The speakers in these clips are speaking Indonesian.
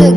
Yo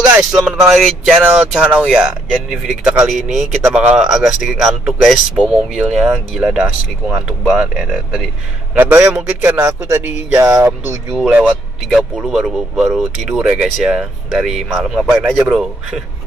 guys, selamat datang lagi di channel Cahanau ya. Jadi di video kita kali ini kita bakal agak sedikit ngantuk guys Bawa mobilnya, gila dah asli ngantuk banget ya dari tadi. Nggak tahu ya mungkin karena aku tadi jam 7 lewat 30 baru baru tidur ya guys ya. Dari malam ngapain aja bro?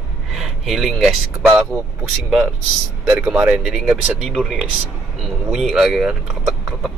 Healing guys, kepala aku pusing banget dari kemarin Jadi nggak bisa tidur nih guys Bunyi lagi kan, kretek kretek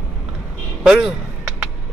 Aduh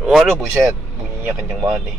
Waduh buset, bunyinya kenceng banget nih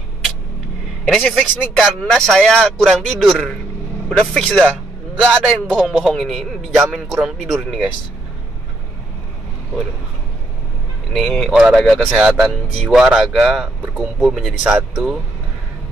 ini sih fix nih karena saya kurang tidur. Udah fix dah. Nggak ada yang bohong-bohong ini. Ini dijamin kurang tidur ini guys. Waduh. Ini olahraga kesehatan jiwa raga berkumpul menjadi satu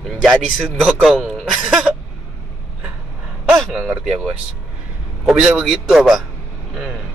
menjadi Sun Gokong. ah nggak ngerti ya guys. Kok bisa begitu apa? Hmm.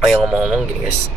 Oh yang ngomong-ngomong gini guys.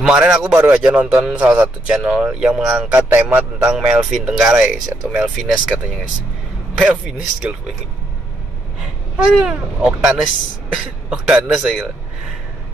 Kemarin aku baru aja nonton salah satu channel yang mengangkat tema tentang Melvin Tenggara guys atau Melvines katanya guys. Melvines kalau pengen. Aduh, Octanus. Octanus saya kira.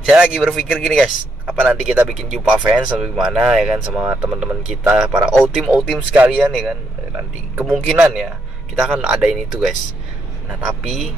Saya lagi berpikir gini guys, apa nanti kita bikin jumpa fans atau gimana ya kan sama teman-teman kita para O team O team sekalian ya kan nanti kemungkinan ya kita akan adain itu guys. Nah tapi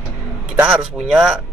kita harus punya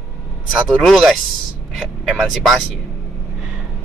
satu dulu guys emansipasi ya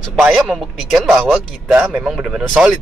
supaya membuktikan bahwa kita memang benar-benar solid.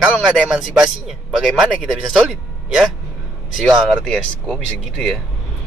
Kalau nggak ada emansipasinya, bagaimana kita bisa solid? Ya, sih nggak ngerti ya, kok bisa gitu ya?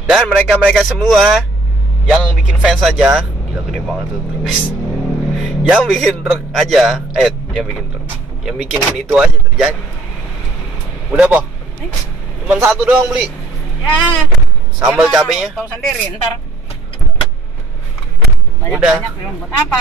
Dan mereka-mereka semua yang bikin fans saja, gila gede banget tuh guys. Yang bikin truk aja, eh, yang bikin truk, yang bikin itu aja terjadi. Udah po, Eh, cuma satu doang beli, Ya. sambal ya, cabenya. Tahu sendiri ntar. Banyak Udah. banyak buat apa?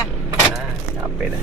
Ah, capek dah.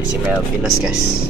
Si Melvinus guys.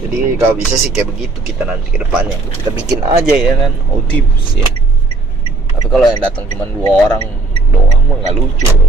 Jadi kalau bisa sih kayak begitu kita nanti ke depannya. Kita bikin aja ya kan, Otibus ya. Tapi kalau yang datang cuma dua orang doang mah nggak lucu bro.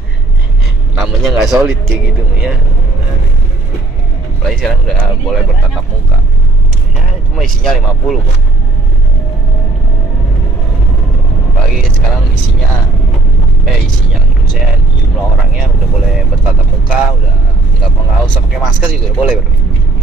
Namanya nggak solid kayak gitu ya. Apalagi sekarang udah Ini boleh bertatap muka. Ya cuma isinya 50 kok. Apalagi sekarang isinya eh isinya saya jumlah orangnya udah boleh bertatap muka udah nggak nggak usah pakai masker juga boleh bro.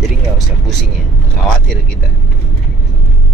Jadi nggak usah pusing ya khawatir kita.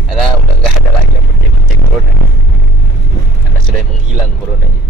Karena udah nggak ada lagi yang bercek corona. Karena sudah menghilang coronanya.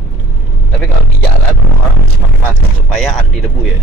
Tapi kalau di jalan orang pakai masker supaya anti debu ya.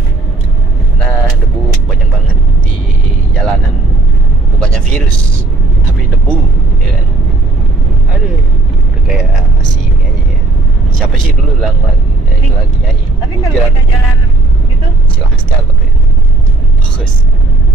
Nah debu banyak banget di jalanan. Bukannya virus tapi debu ya kan? Aduh. Udah kayak si ini aja ya. Siapa sih dulu yang lagi, lagi nyanyi? Tapi kalau kita jalan gitu, Silascar tapi ya bagus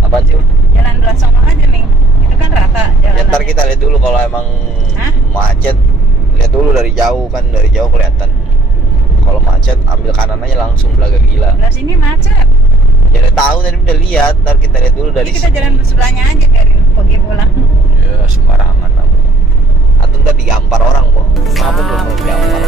apaan sih jalan belah sono aja nih. Itu kan rata jalan. ya, ntar kita lihat dulu kalau emang Hah? macet lihat dulu dari jauh kan dari jauh kelihatan kalau macet ambil kanan aja langsung belaga gila Belah sini macet. ya udah tahu tadi udah lihat ntar kita lihat dulu dari Jadi kita sini. jalan sebelahnya aja biarin pergi pulang. ya sembarangan kamu atau ntar digampar orang kok kenapa belum mau digampar?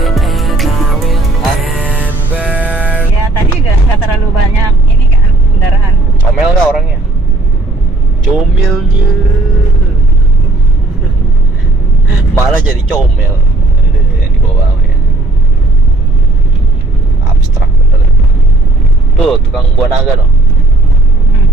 Ya tadi udah nggak terlalu banyak ini kan kendaraan. comel nggak orangnya comelnya malah jadi comel. Yang di bawah ya. Abstrak bener. Tuh tukang buah naga no Hmm.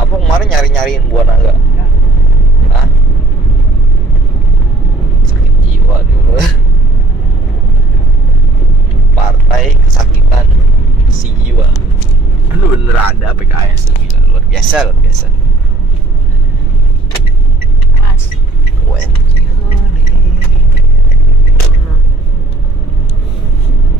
apa kemarin nyari nyariin buah naga? Nggak. Hah? sakit jiwa dulu partai kesakitan si jiwa. Lu bener ada PKS gila luar biasa. Luar biasa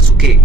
Sasuke.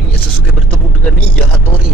Ninja Sasuke bertemu dengan Ninja Hattori.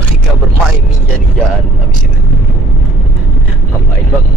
Mereka bermain ninja-ninjaan habis itu. Ngapain bang?